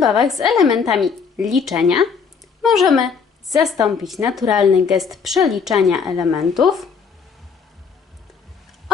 zabawach z elementami liczenia możemy zastąpić naturalny gest przeliczania elementów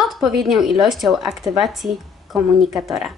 odpowiednią ilością aktywacji komunikatora.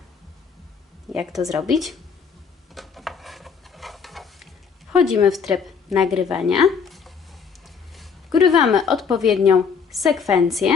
Jak to zrobić? Wchodzimy w tryb nagrywania. Wgrywamy odpowiednią sekwencję.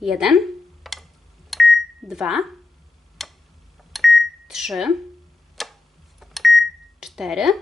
1, 2, 3, 4,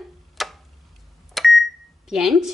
5.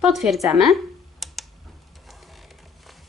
Potwierdzamy.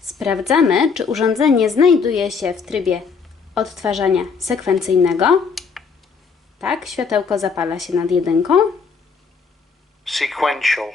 Sprawdzamy, czy urządzenie znajduje się w trybie odtwarzania sekwencyjnego. Tak, światełko zapala się nad jedynką. sequential,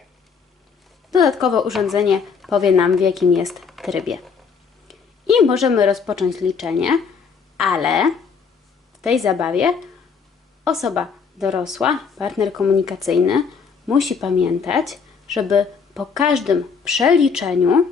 Dodatkowo urządzenie powie nam, w jakim jest trybie. I możemy rozpocząć liczenie, ale w tej zabawie osoba dorosła, partner komunikacyjny musi pamiętać, żeby po każdym przeliczeniu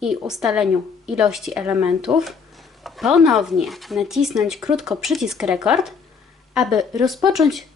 i ustaleniu ilości elementów ponownie nacisnąć krótko przycisk rekord, aby rozpocząć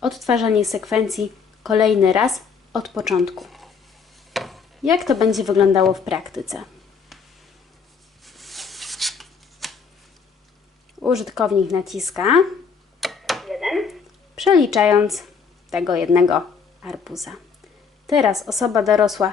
odtwarzanie sekwencji kolejny raz od początku. Jak to będzie wyglądało w praktyce? Użytkownik naciska, przeliczając tego jednego arbuza. Teraz osoba dorosła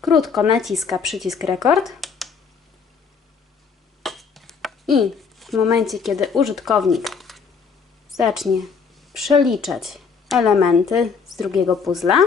krótko naciska przycisk rekord. I w momencie, kiedy użytkownik zacznie przeliczać elementy z drugiego puzla,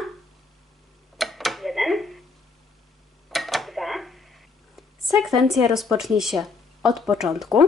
sekwencja rozpocznie się od początku.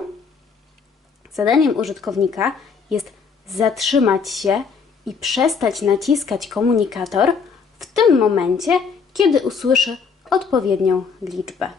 Zadaniem użytkownika jest zatrzymać się i przestać naciskać komunikator w tym momencie, kiedy usłyszy odpowiednią liczbę.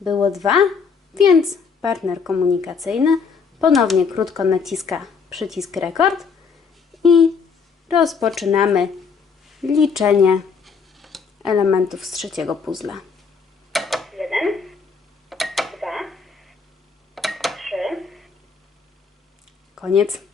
Było dwa, więc partner komunikacyjny ponownie krótko naciska przycisk rekord i rozpoczynamy liczenie elementów z trzeciego puzla. Jeden, dwa, trzy, Koniec.